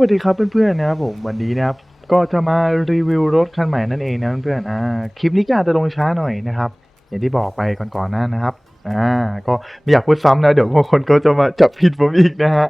วัสดีครับเพื่อนๆนะครับผมวันนี้นะครับก็จะมารีวิวรถคันใหม่นั่นเองนะเพื่อนๆอ่าคลิปนี้ก็อาจจะลงช้าหน่อยนะครับอย่างที่บอกไปก่อนๆหน้านะครับอ่าก็ไม่อยากพูดซ้ำนะเดี๋ยวบางคนก็จะมาจับผิดผมอีกนะฮะ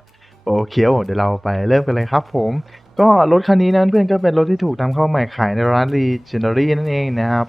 โอเคเดี๋ยวเราไปเริ่มกันเลยครับ ผม ก็รถคันนี้นะเพื่อนๆก็เป็นรถที่ถูกนำเข้าใหม่ขายในร้าน Legendary นั่นเองนะครับ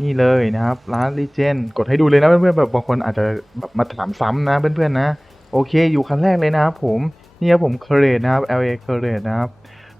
นี่เลยนะครับร้าน Legend กดให้ดูเลยนะเพื่อนๆแบบบางคนอาจจะแบบมาถามซ้ำนะเพื่อนๆนะโอเค อยู่คันแรกเลยนะครับผม นี่ครับผมเคเรตนะครับ LA เคเรตนะครับ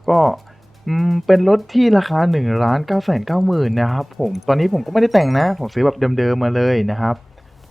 ก็เป็นรถที่ราคา1นึ่งล้านเก้าแสนเก้าหมื่นนะครับผมตอนนี้ผมก็ไม่ได้แต่งนะ ผมซื้อแบบเดิมๆมาเลยนะครับ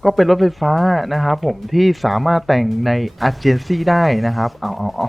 ก็เป็นรถไฟฟ้านะครับผมที่สามารถแต่งใน Agency ได้นะครับเอาเอาเอา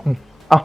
เอา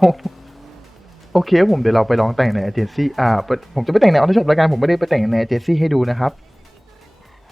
โอเคครับผมเดี๋ยวเราไปลองแต่งใน Agency อ่าผมจะไปแต่งใน Auto Shop แล้วกันผมไม่ได้ไปแต่งใน Agency ให้ดูนะครับ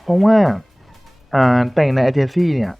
เพราะว่าอ่าแต่งใน Agency เนี่ย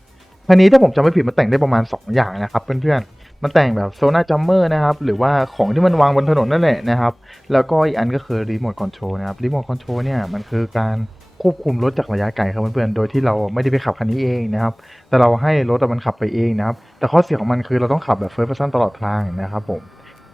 คันนี้ถ้าผมจำไม่ผิดมันแต่งได้ประมาณ 2 อย่างนะครับเพื่อนๆ มันแต่งแบบโซน่าจัมเมอร์นะครับ หรือว่าของที่มันวางบนถนนนั่นแหละนะครับ แล้วก็อีกอันก็คือรีโมทคอนโทรลนะครับรีโมทคอนโทรลเนี่ยมันคือการควบคุมรถจากระยะไกลครับเพื่อนๆ โดยที่เราไม่ได้ไปขับคันนี้เองนะครับ แต่เราให้รถมันขับไปเองนะครับ แต่ข้อเสียของมันคือเราต้องขับแบบ first person ตลอดทางนะครับผม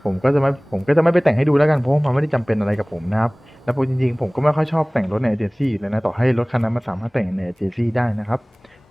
ผมก็จะไม่ ผมก็จะไม่ไปแต่งให้ดูแล้วกัน เพราะมันไม่ได้จำเป็นอะไรกับผมนะครับ แล้วจริงๆ ผมก็ไม่ค่อยชอบแต่งรถในเอเจนซี่เลยนะ ต่อให้รถคันนั้นมันสามารถแต่งในเอเจนซี่ได้นะครับ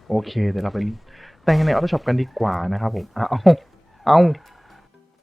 โอเค เดี๋ยวเราไปแต่งในออโต้ช็อปกันดีกว่านะครับผมเอาเอา เอา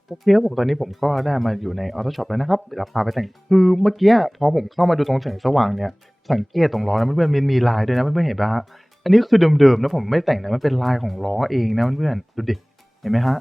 โอเคครับผมตอนนี้ผมก็ได้มาอยู่ในออโต้ช็อปแล้วนะครับเดี๋ยวเราพาไปแต่งคือเมื่อกี้พอผมเข้ามาดูตรงแสงสว่างเนี่ยสังเกตตรงล้อนะเพื่อนๆมันมีลายด้วยนะเพื่อนๆเห็นปะฮะอันนี้คือเดิมๆนะผมไม่แต่งนะมันเป็นลายของล้อเองนะเพื่อนๆดูดิเห็นไหมฮะ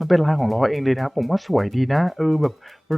มันเป็นลายของล้อเองเลยนะครับผมว่าสวยดีนะ เออแบบ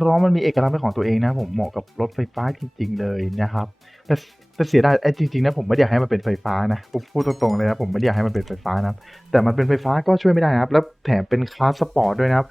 ล้อมันมีเอกลักษณ์เป็นของตัวเองนะ ผมเหมาะกับรถไฟฟ้าจริง ๆ เลยนะครับ แต่แต่เสียดายไอ้จริงๆนะผมไม่อยากให้มันเป็นไฟฟ้านะผมพูดตรงๆเลยนะผมไม่อยากให้มันเป็นไฟฟ้านะแต่มันเป็นไฟฟ้าก็ช่วยไม่ได้นะครับ แล้วแถมเป็นคลาสสปอร์ตด้วยนะครับ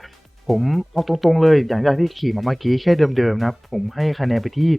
ผมเอาตรงๆเลยอย่างที่ขี่มาเมื่อกี้แค่เดิมๆนะผมให้คะแนนไปที่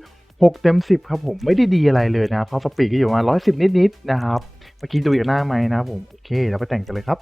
6เต็ม10 ครับผมไม่ได้ดีอะไรเลยนะครับเพราะสปีดก็อยู่ประมา110 นิดๆนะครับ เมื่อกี้ดูจากหน้าไม้นะครับผม โอเค เราไปแต่งกันเลยครับ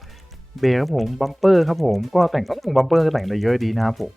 เบรกครับผมบัมเปอร์ครับผมก็แต่งก็แต่งบัมเปอร์ก็แต่งได้เยอะดีนะครับผม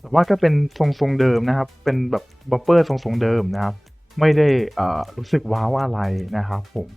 แต่ว่าก็เป็นทรงทรงเดิมนะครับ เป็นแบบบัมเปอร์ทรงทรงเดิมนะครับ ไม่ได้เอ่อรู้สึกว้าวอะไรนะครับผม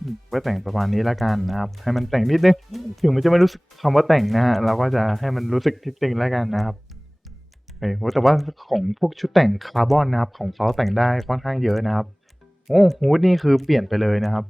อืมก็แต่งประมาณนี้แล้วกันนะครับ ให้มันแต่งนิดนึงถึงมันจะไม่รู้สึกคำว่าแต่งนะฮะเราก็จะให้มันรู้สึกนิดนึงแล้วกันนะครับเอ้ยโหแต่ว่าของพวกชุดแต่งคาร์บอนนะครับ ของเขาแต่งได้ค่อนข้างเยอะนะครับ โอ้ฮูดนี่คือเปลี่ยนไปเลยนะครับ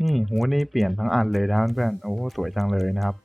นี่หูนี่เปลี่ยนทั้งอันเลยนะเพื่อนโอ้สวยจังเลยนะครับ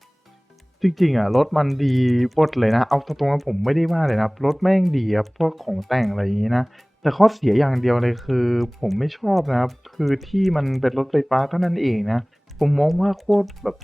จริงๆอะรถมันดีปดเลยนะ เอาตรงๆนะผมไม่ได้ว่าเลยนะรถแม่งดีครับพวกของแต่งอะไรอย่างนี้นะแต่ข้อเสียอย่างเดียวเลยคือ ผมไม่ชอบนะครับ คือที่มันเป็นรถไฟฟ้าเท่านั้นเองนะ ผมมองว่าโคตรแบบ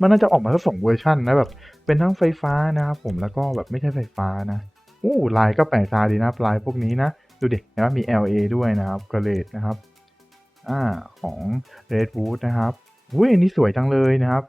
มันน่าจะออกมาสักสองเวอร์ชันนะแบบเป็นทั้งไฟฟ้านะครับผมแล้วก็แบบไม่ใช่ไฟฟ้านะโอ้ลายก็แปลกตาดีนะลายพวกนี้นะ ดูดิเห็นว่ามี LA ด้วยนะครับกระเลดนะครับ อ่าของ Redwood นะครับอุ้ยอันนี้สวยจังเลยนะครับ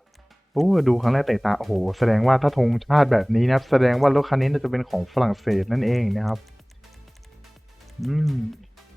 โอ้ดูครั้งแรกเตะตาโอ้โหแสดงว่าถ้าธงชาติแบบนี้นะครับ แสดงว่ารถคันนี้น่าจะเป็นของฝรั่งเศสนั่นเองนะครับ อืม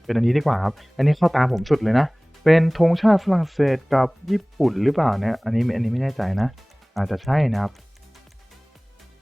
เป็นอันนี้ดีกว่าครับ อันนี้เข้าตาผมสุดเลยนะเป็นธงชาติฝรั่งเศสกับญี่ปุ่นหรือเปล่าเนี่ยอันนี้อันนี้ไม่แน่ใจนะ อาจจะใช่นะครับ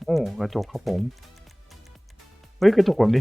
โอ้กระจกครับผมเฮ้ยกระจกผมดิ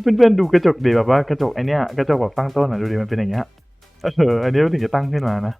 เพื่อนๆดูกระจกดิแบบว่ากระจกไอเนี้ยกระจกแบบตั้งต้นอะดูดิมันเป็นอย่างเงี้ย เอออันนี้ถึงจะตั้งขึ้นมานะ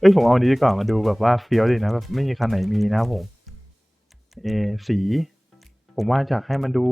เอ้ยผมเอาอันนี้ดีกว่ามาดูแบบว่าเฟี้ยวดีนะแบบไม่มีคันไหนมีนะครับผมเอสี ผมว่าจะให้มันดู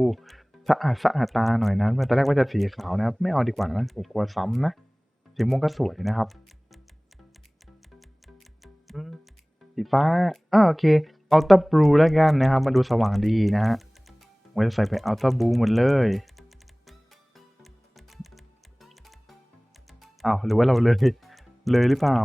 สะอาดสะอาดตาหน่อยนะตอนแรกว่าจะสีขาวนะครับไม่เอาดีกว่านะผมกลัวซ้ำนะสีม่วงก็สวยนะครับสีฟ้าอ่าโอเคอัลต a บลูแล้วกันนะครับมาดูสว่างดีนะฮะผมจะใส่ไปอัลต a บลูหมดเลย อ้าวหรือว่าเราเลย เลยหรือเปล่า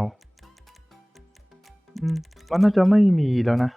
อืมมันน่าจะไม่มีแล้วนะ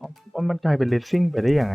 อ๋อมันกลายเป็นเลสซิ่งไปได้ยังไง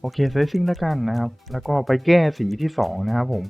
โอเคเลสซิ่งแล้วกันนะครับ แล้วก็ไปแก้สีที่สองนะครับผม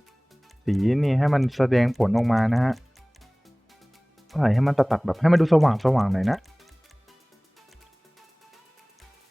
สีนี่ให้มันแสดงผลออกมานะฮะใส่ให้มันตัดๆแบบให้มันดูสว่างสว่างหน่อยนะ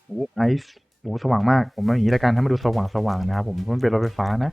โอ้ไอซ์โอ้สว่างมาก ผมเอาอย่างนี้แล้วกันให้มันดูสว่างสว่างนะครับผมมันเป็นรถไฟฟ้านะ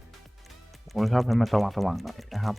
ผมชอบให้มันสว่างสว่างหน่อยนะครับ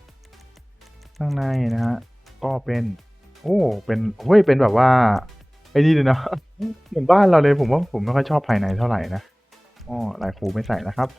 ข้างในนะฮะ ก็เป็น โอ้ เป็นเฮ้ยเป็นแบบว่า ไอ้นี่เลยนะ เหมือนบ้านเราเลยผมว่าผมไม่ค่อยชอบภายในเท่าไหร่นะอ๋อลายครูไม่ใส่นะครับ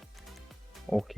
โอเค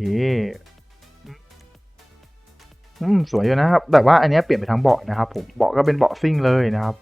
อืม สวยอยู่นะครับ แต่ว่าอันนี้เปลี่ยนไปทั้งเบาะนะครับ ผม เบาะก็เป็นเบาะซิ่งเลยนะครับ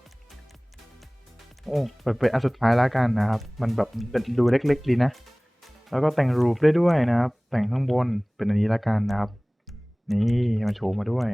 โอ้เปิดเป็นอันสุดท้ายแล้วกันนะครับ มันแบบดูเล็ก ๆ ดีนะ แล้วก็แต่งรูปได้ด้วยนะครับ แต่งข้างบนเป็นอันนี้แล้วกันนะครับ นี่มาโชว์มาด้วย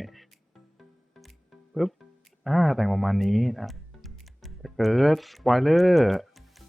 ปึ๊บอ่าแต่งประมาณนี้นะถ้าเกิดสปอยเลอร์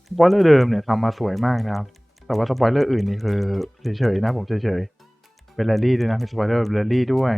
สปอยเลอร์เดิมเนี่ยทำมาสวยมากนะครับ แต่ว่าสปอยเลอร์อื่นนี่คือเฉยๆนะผมเฉยๆเป็นแรลลี่ด้วยนะเป็นสปอยเลอร์แรลลี่ด้วย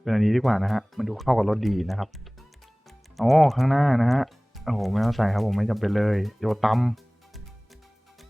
เป็นอันนี้ดีกว่านะฮะ มันดูเข้ากับรถดีนะครับ อ๋อ ข้างหน้านะฮะ โอ้โห ไม่ต้องใส่ครับผมไม่จำเป็นเลย โยตัม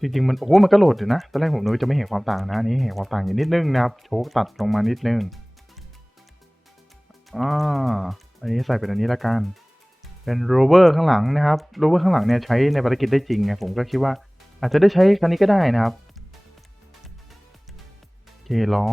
จริงๆ มัน โอ้โห มันก็โหลดอยู่นะ ตอนแรกผมนึกจะไม่เห็นความต่างนะ อันนี้เห็นความต่างอยู่นิดนึงนะครับ โชคตัดลงมานิดนึง อ่าอันนี้ใส่เป็นอันนี้ละกัน เป็นโรเวอร์ข้างหลังนะครับโรเวอร์ข้างหลังเนี่ยใช้ในภารกิจได้จริงไงผมก็คิดว่าอาจจะได้ใช้คันนี้ก็ได้นะครับโอเคล้อ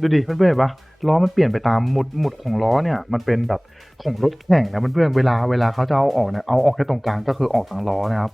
ดูดิเพื่อนๆเห็นปะล้อมันเปลี่ยนไปตามหมุดหมุดของล้อเนี่ย มันเป็นแบบของรถแข่งนะเพื่อนๆเวลาเวลาเขาจะเอาออกเนี่ยเอาออกแค่ตรงกลางก็คือออกทั้งล้อนะครับ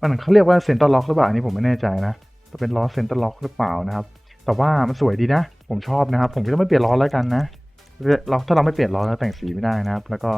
มันเขาเรียกว่าเซนเตอร์ล็อกหรือเปล่าอันนี้ผมไม่แน่ใจนะจะเป็นล้อเซนเตอร์ล็อกหรือเปล่านะครับ แต่ว่ามันสวยดีนะ ผมชอบนะครับ ผมก็จะไม่เปลี่ยนล้อแล้วกันนะเราถ้าเราไม่เปลี่ยนล้อแล้วแต่งสีไม่ได้นะครับ แล้วก็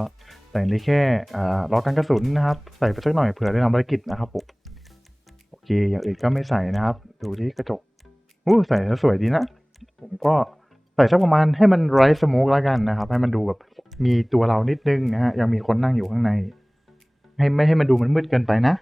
แต่งได้แค่อ่าล้อกันกระสุนนะครับ ใส่ไปสักหน่อยเผื่อได้ทำภารกิจนะครับผมโอเค อย่างอื่นก็ไม่ใส่นะครับ ดูที่กระจกอู้ใส่แล้วสวยดีนะ ผมก็ใส่สักประมาณให้มันไร้สโมกแล้วกันนะครับ ให้มันดูแบบมีตัวเรานิดนึงนะฮะยังมีคนนั่งอยู่ข้างใน ให้ไม่ให้มันดูมันมืดเกินไปนะ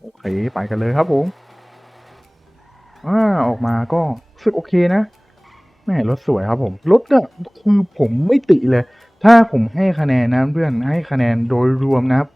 โอเค ไปกันเลยครับผม ออกมาก็รู้สึกโอเคนะแม่รถสวยครับผมรถอะคือผมไม่ติเลย ถ้าผมให้คะแนนนะเพื่อนให้คะแนนโดยรวมนะครับ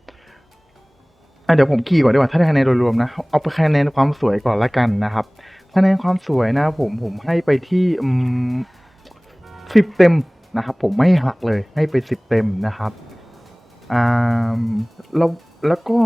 อะเดี๋ยวผมขี่ก่อนดีกว่าถ้าได้คะแนนโดยรวมนะ เอาไปคะแนนความสวยก่อนละกันนะครับคะแนนความสวยนะผมผมให้ไปที่สิบเต็มนะครับ ผมไม่หักเลยให้ไปสิบเต็มนะครับอ่าแล้วแล้วก็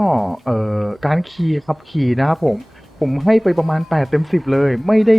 เอ่อการขี่ขับขี่นะครับผม ผมให้ไปประมาณแปดเต็มสิบเลย ไม่ได้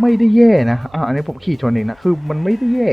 ไม่ได้แย่นะอ่าอันนี้ผมขี่ชนเองนะ คือมันไม่ได้แย่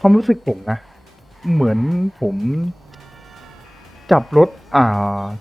ความรู้สึกผมนะ เหมือนผมจับรถ อ่า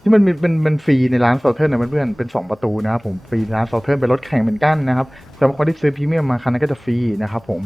ที่มันเป็นเป็นฟรีในร้านเซาเทิร์นนะเพื่อนๆเป็นสองประตูนะครับผมฟรีร้านเซาเทิร์นเป็นรถแข่งเหมือนกันนะครับแต่ว่าคนที่ซื้อพรีเมียมมาคันนั้นก็จะฟรีนะครับผม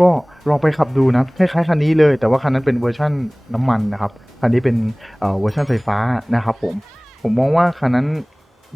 ก็ลองไปขับดูนะคล้ายๆคันนี้เลย แต่ว่าคันนั้นเป็นเวอร์ชั่นน้ำมันนะครับคันนี้เป็นเอ่อเวอร์ชันไฟฟ้านะครับผมผมมองว่าคันนั้น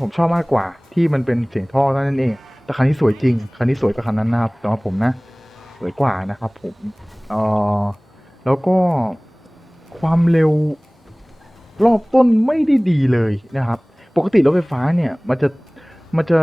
ผมชอบมากกว่าที่มันเป็นเสียงท่อเท่านั้นเอง แต่คันนี้สวยจริง คันนี้สวยกว่าคันนั้นนะครับแต่ว่าผมนะ สวยกว่านะครับ ผมเออแล้วก็ความเร็วรอบต้นไม่ได้ดีเลยนะครับ ปกติรถไฟฟ้าเนี่ย มันจะมันจะ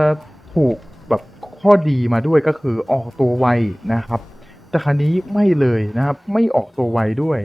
ถูกแบบข้อดีมาด้วยก็คือออกตัวไวนะครับ แต่คันนี้ไม่เลยนะครับ ไม่ออกตัวไวด้วย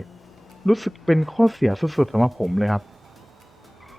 รู้สึกเป็นข้อเสียสุดๆสำหรับผมเลยครับ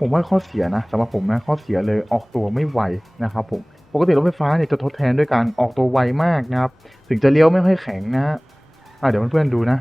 ผมว่าข้อเสียนะสำหรับผมนะข้อเสียเลยออกตัวไม่ไวนะครับผมปกติรถไฟฟ้าเนี่ยจะทดแทนด้วยการออกตัวไวมากนะครับถึงจะเลี้ยวไม่ค่อยแข็งนะอะเดี๋ยวเพื่อนๆดูนะ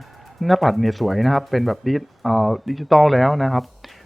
หน้าปัดเนี่ยสวยนะครับ เป็นแบบดิจิเอ่อดิจิตอลแล้วนะครับ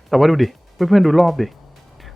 แต่ว่าดูดิเพื่อนๆดูรอบดิ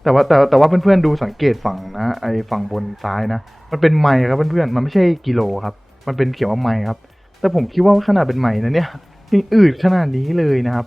แต่ว่าแต่แต่ว่าเพื่อนๆดูสังเกตฝั่งนะไอฝั่งบนซ้ายนะ มันเป็นไมล์ครับเพื่อนๆมันไม่ใช่กิโลครับ มันเป็นเขียนว่าไมล์ครับ แต่ผมคิดว่าขนาดเป็นไมล์นะเนี่ยยังอืดขนาดนี้เลยนะครับ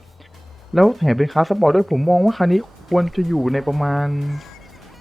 แล้วแถมเป็นคลาสสปอร์ตด้วยผมมองว่าคันนี้ค ควรจะอยู่ในประมาณ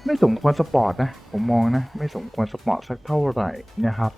ไม่สมควรสปอร์ตนะ ผมมองนะ ไม่สมควรสปอร์ตสักเท่าไหร่นะครับ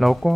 แล้วก็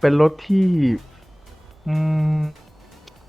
เป็นรถที่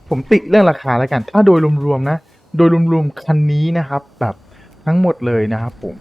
ผมติเรื่องราคาแล้วกัน ถ้าโดยรวมๆนะ โดยรวมๆคันนี้นะครับ แบบทั้งหมดเลยนะครับ ผม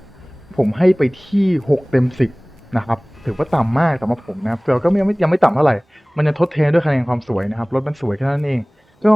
ผมให้ไปที่หกเต็มสิบนะครับ ถือว่าต่ำมากสำหรับผมนะครับแต่ก็ยังไม่ยังไม่ต่ำเท่าไหร่ มันจะทดแทนด้วยคะแนนความสวยนะครับ รถมันสวยแค่นั้นเอง ก็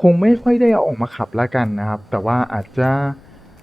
คงไม่ค่อยได้เอาออกมาขับแล้วกันนะครับ แต่ว่าอาจจะ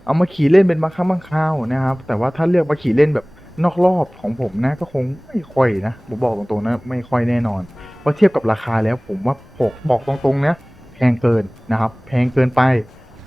เอามาขี่เล่นเป็นบางครั้งบางคราวนะครับ แต่ว่าถ้าเลือกมาขี่เล่นแบบนอกรอบของผมนะก็คงไม่ค่อยนะผมบอกตรงๆนะไม่ค่อยแน่นอนเพราะเทียบกับราคาแล้วผมว่าบอกบอกตรงๆนะแพงเกินนะครับ แพงเกินไป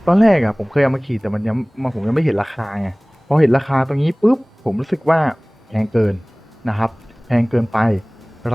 ตอนแรกอะผมเคยเอามาขี่แต่มันยังมาผมยังไม่เห็นราคาไงพอเห็นราคาตรงนี้ปุ๊บผมรู้สึกว่าแพงเกินนะครับ แพงเกินไป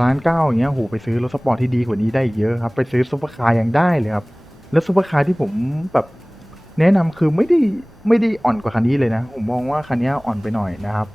ร้านเก้าอย่างเงี้ยโหไปซื้อรถสปอร์ตที่ดีกว่านี้ได้เยอะครับ ไปซื้อซุปเปอร์คาร์ยังได้เลยครับ แล้วซุปเปอร์คาร์ที่ผมแบบแนะนำคือไม่ได้ไม่ได้อ่อนกว่าคันนี้เลยนะ ผมมองว่าคันนี้อ่อนไปหน่อยนะครับ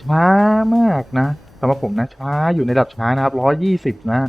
ช้ามากนะสำหรับผมนะช้าอยู่ในระดับช้านะครับร้อยี่สิบนะ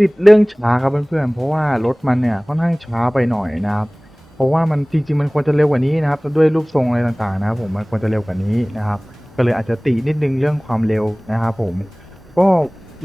ติดเรื่องช้าครับเพื่อนๆเพราะว่ารถมันเนี่ยค่อนข้างช้าไปหน่อยนะครับ เพราะว่ามันจริง ๆ มันควรจะเร็วกว่านี้นะครับด้วยรูปทรงอะไรต่างๆ นะครับ ผมมันควรจะเร็วกว่านี้นะครับ ก็เลยอาจจะตินิดนึงเรื่องความเร็วนะครับผมก็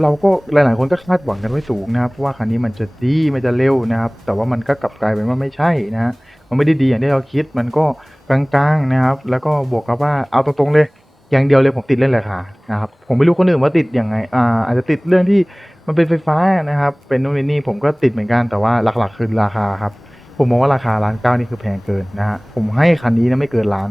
เราก็หลาย ๆ คนก็คาดหวังกันไว้สูงนะครับว่าคันนี้มันจะดีมันจะเร็วนะครับ แต่ว่ามันก็กลับกลายเป็นว่าไม่ใช่นะฮะมันไม่ได้ดีอย่างที่เราคิดมันก็กลางๆนะครับ แล้วก็บวกกับว่าเอาตรงๆเลยอย่างเดียวเลยผมติดเรื่องราคานะครับผมไม่รู้คนอื่นว่าติดยังไงอ่าอาจจะติดเรื่องที่มันเป็นไฟฟ้านะครับ เป็นนู่นนี่ผมก็ติดเหมือนกันแต่ว่าหลัก ๆ คือราคาครับผมมองว่าราคาล้านเก้านี่คือแพงเกินนะฮะผมให้คันนี้นะไม่เกินล้าน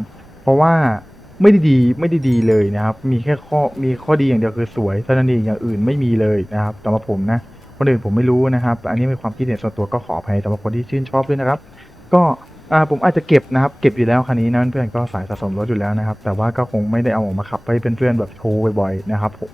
เพราะว่า ไม่ได้ดีไม่ได้ดีเลยนะครับ มีแค่ข้อมีข้อดีอย่างเดียวคือสวยเท่านั้นเองอย่างอื่นไม่มีเลยนะครับสำหรับผมนะคนอื่นผมไม่รู้นะครับ อันนี้เป็นความคิดเห็นส่วนตัวก็ขออภัยสำหรับคนที่ชื่นชอบด้วยนะครับ ก็อ่าผมอาจจะเก็บนะครับ เก็บอยู่แล้วคันนี้นะเพื่อนก็สายสะสมรถอยู่แล้วนะครับ แต่ว่าก็คงไม่ได้เอาออกมาขับไปเป็นเพื่อนๆแบบโชว์บ่อยๆนะครับผม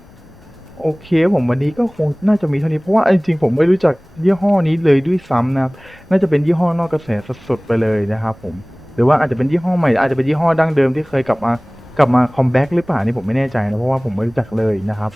โอเคผมวันนี้ก็คงน่าจะมีเท่านี้เพราะว่าจริงๆผมไม่รู้จักยี่ห้อนี้เลยด้วยซ้ำนะครับน่าจะเป็นยี่ห้อนอกกระแสสุดๆไปเลยนะครับผมหรือว่าอาจจะเป็นยี่ห้อใหม่อาจจะเป็นยี่ห้อดั้งเดิมที่เคยกลับมา กลับมาคอมแบ็กหรือเปล่านี่ผมไม่แน่ใจนะ เพราะว่าผมไม่รู้จักเลยนะครับ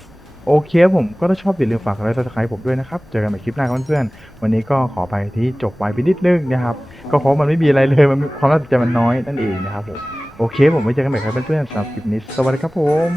โอเคผมก็ถ้าชอบอย่าลืมฝากไลค์ซับสไครป์ผมด้วยนะครับ เจอกันใหม่คลิปหน้าเพื่อนๆ วันนี้ก็ขอไปที่จบไปไปนิดนึงนะครับ ก็เพราะมันไม่มีอะไรเลยมันความน่าสนใจมันน้อยนั่นเองนะครับผมโอเค ผมไว้เจอกันใหม่ครับเพื่อนๆสำหรับคลิปนี้สวัสดีครับผม